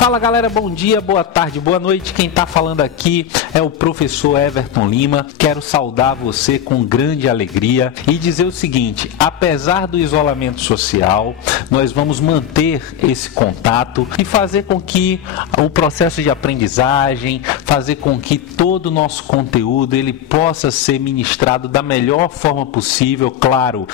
Fala galera, bom dia, boa tarde, boa noite. Quem está falando aqui é o professor Everton Lima. Quero saudar você com grande alegria e dizer o seguinte: apesar do isolamento social, nós vamos manter esse contato e fazer com que o processo de aprendizagem, fazer com que todo o nosso conteúdo ele possa ser ministrado da melhor forma possível, claro,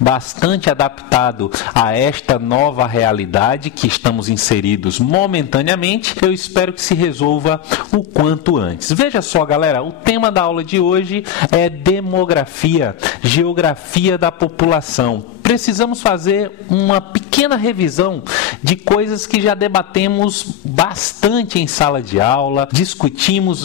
bastante adaptado a esta nova realidade que estamos inseridos momentaneamente. Eu espero que se resolva o quanto antes. Veja só, galera, o tema da aula de hoje é demografia, geografia da população precisamos fazer uma pequena revisão de coisas que já debatemos bastante em sala de aula, discutimos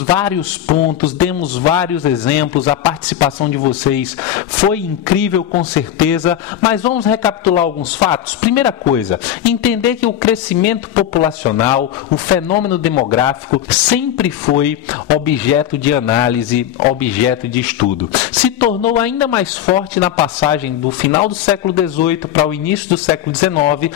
vários pontos, demos vários exemplos, a participação de vocês foi incrível com certeza, mas vamos recapitular alguns fatos. Primeira coisa, entender que o crescimento populacional, o fenômeno demográfico sempre foi objeto de análise, objeto de estudo. Se tornou ainda mais forte na passagem do final do século XVIII para o início do século XIX,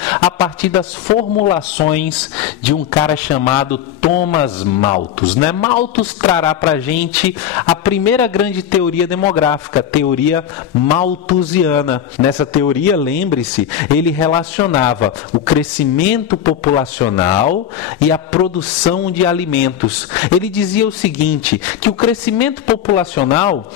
a partir das formulações de um cara chamado Thomas Malthus. Né? Malthus trará para a gente a primeira grande teoria demográfica, a teoria malthusiana. Nessa teoria, lembre-se, ele relacionava o crescimento populacional e a produção de alimentos. Ele dizia o seguinte, que o crescimento populacional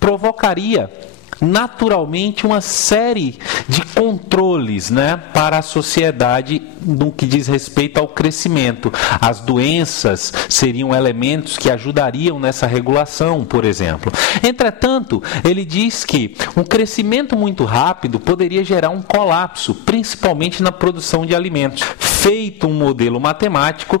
provocaria naturalmente uma série de controles né, para a sociedade no que diz respeito ao crescimento. As doenças seriam elementos que ajudariam nessa regulação, por exemplo. Entretanto, ele diz que um crescimento muito rápido poderia gerar um colapso, principalmente na produção de alimentos. Feito um modelo matemático,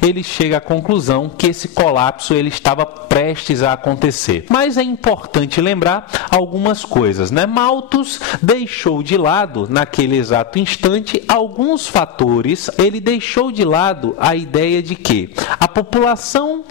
ele chega à conclusão que esse colapso ele estava prestes a acontecer. Mas é importante lembrar algumas coisas, né? Malthus deixou de lado naquele exato instante alguns fatores. Ele deixou de lado a ideia de que a população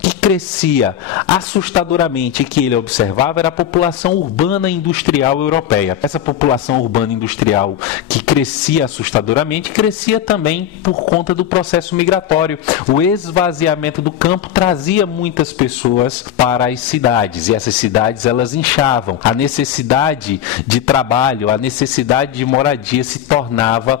crescia assustadoramente que ele observava era a população urbana industrial europeia. Essa população urbana industrial que crescia assustadoramente crescia também por conta do processo migratório. O esvaziamento do campo trazia muitas pessoas para as cidades e essas cidades elas inchavam. A necessidade de trabalho, a necessidade de moradia se tornava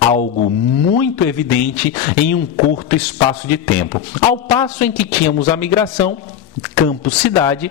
algo muito evidente em um curto espaço de tempo. Ao passo em que tínhamos a migração campo-cidade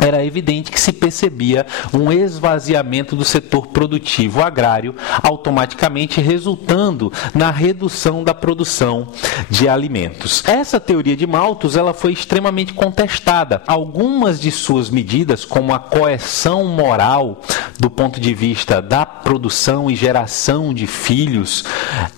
era evidente que se percebia um esvaziamento do setor produtivo agrário, automaticamente resultando na redução da produção de alimentos. Essa teoria de Malthus ela foi extremamente contestada. Algumas de suas medidas, como a coerção moral do ponto de vista da produção e geração de filhos,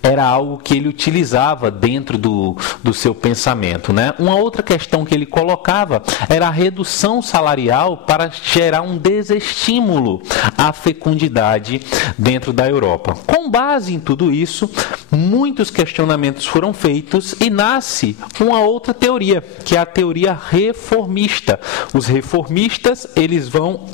era algo que ele utilizava dentro do, do seu pensamento. Né? Uma outra questão que ele colocava era a redução salarial para gerar um desestímulo à fecundidade dentro da Europa. Com base em tudo isso, muitos questionamentos foram feitos e nasce uma outra teoria, que é a teoria reformista. Os reformistas, eles vão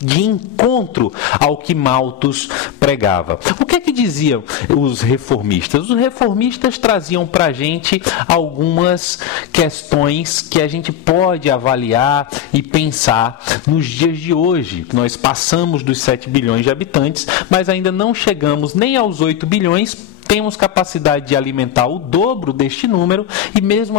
de encontro ao que Malthus pregava. O que é que diziam os reformistas? Os reformistas traziam para a gente algumas questões que a gente pode avaliar e pensar nos dias de hoje. Nós passamos dos 7 bilhões de habitantes, mas ainda não chegamos nem aos 8 bilhões temos capacidade de alimentar o dobro deste número e mesmo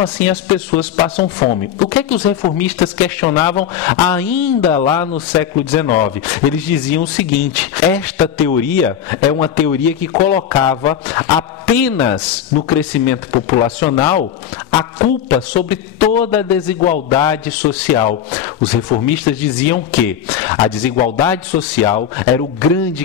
assim as pessoas passam fome. O que é que os reformistas questionavam ainda lá no século XIX? Eles diziam o seguinte: esta teoria é uma teoria que colocava apenas no crescimento populacional a culpa sobre toda a desigualdade social. Os reformistas diziam que a desigualdade social era o grande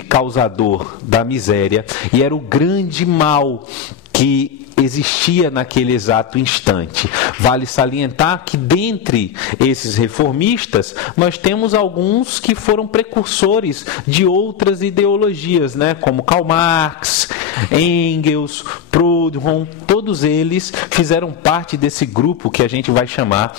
causador da miséria e era o grande mal que existia naquele exato instante. Vale salientar que dentre esses reformistas, nós temos alguns que foram precursores de outras ideologias, né, como Karl Marx, Engels, Proudhon, todos eles fizeram parte desse grupo que a gente vai chamar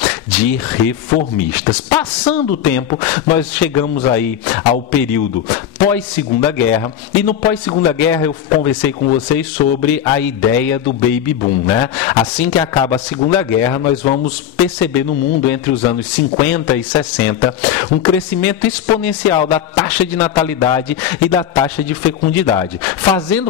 de reformistas. Passando o tempo, nós chegamos aí ao período pós-segunda guerra e no pós-segunda guerra eu conversei com vocês sobre a ideia do baby boom, né? Assim que acaba a segunda guerra, nós vamos perceber no mundo entre os anos 50 e 60 um crescimento exponencial da taxa de natalidade e da taxa de fecundidade, fazendo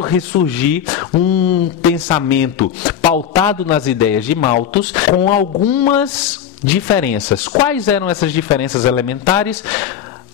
ressurgir um pensamento pautado nas ideias de Malthus com algumas diferenças. Quais eram essas diferenças elementares?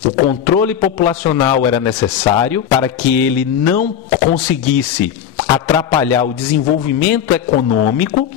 O controle populacional era necessário para que ele não conseguisse atrapalhar o desenvolvimento econômico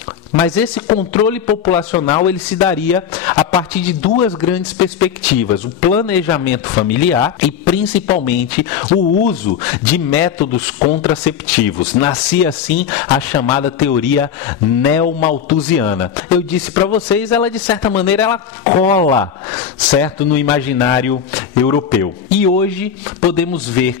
mas esse controle populacional ele se daria a partir de duas grandes perspectivas: o planejamento familiar e principalmente o uso de métodos contraceptivos. Nascia assim a chamada teoria neomalthusiana. Eu disse para vocês, ela de certa maneira ela cola, certo, no imaginário europeu. E hoje podemos ver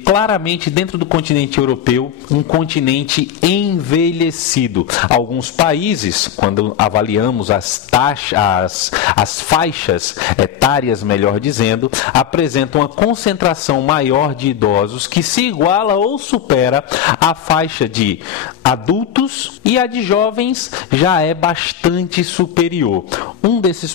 claramente dentro do continente europeu um continente envelhecido. Alguns países quando avaliamos as taxas, as, as faixas etárias, melhor dizendo, apresentam uma concentração maior de idosos que se iguala ou supera a faixa de adultos e a de jovens já é bastante superior. Um desses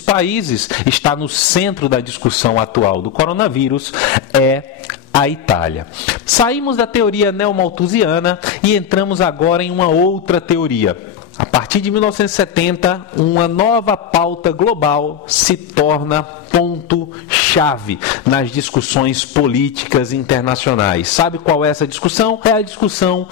países está no centro da discussão atual do coronavírus é a Itália. Saímos da teoria neomalthusiana e entramos agora em uma outra teoria, a partir de 1970, uma nova pauta global se torna ponto-chave nas discussões políticas internacionais. Sabe qual é essa discussão? É a discussão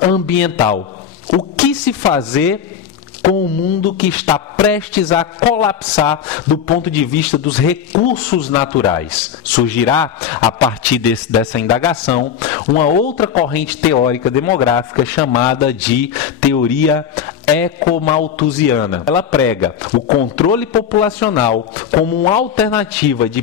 ambiental. O que se fazer com o mundo que está prestes a colapsar do ponto de vista dos recursos naturais. Surgirá, a partir desse, dessa indagação, uma outra corrente teórica demográfica chamada de teoria ecomalthusiana. Ela prega o controle populacional como uma alternativa de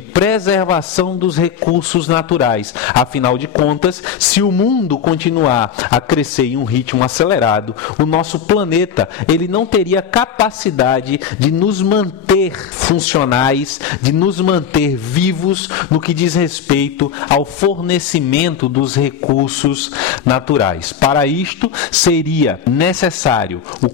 preservação dos recursos naturais. Afinal de contas, se o mundo continuar a crescer em um ritmo acelerado, o nosso planeta ele não teria capacidade de nos manter funcionais, de nos manter vivos no que diz respeito ao fornecimento dos recursos naturais. Para isto, seria necessário o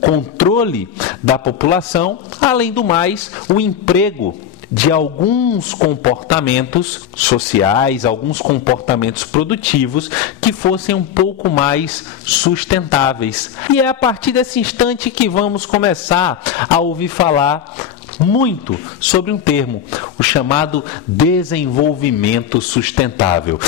controle da população, além do mais, o emprego de alguns comportamentos sociais, alguns comportamentos produtivos que fossem um pouco mais sustentáveis. E é a partir desse instante que vamos começar a ouvir falar muito sobre um termo, o chamado desenvolvimento sustentável.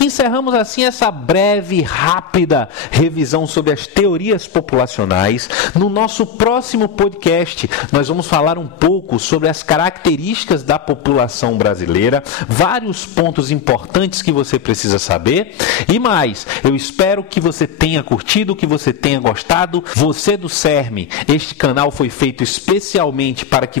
Encerramos assim essa breve, rápida revisão sobre as teorias populacionais. No nosso próximo podcast, nós vamos falar um pouco sobre as características da população brasileira, vários pontos importantes que você precisa saber e mais. Eu espero que você tenha curtido, que você tenha gostado. Você do CERME, este canal foi feito especialmente para que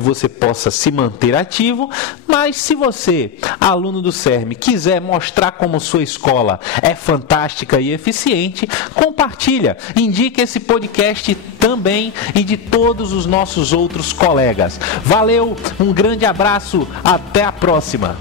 você possa se manter ativo, mas se você, aluno do CERM, quiser mostrar como sua escola é fantástica e eficiente, compartilha, indique esse podcast também e de todos os nossos outros colegas. Valeu, um grande abraço, até a próxima.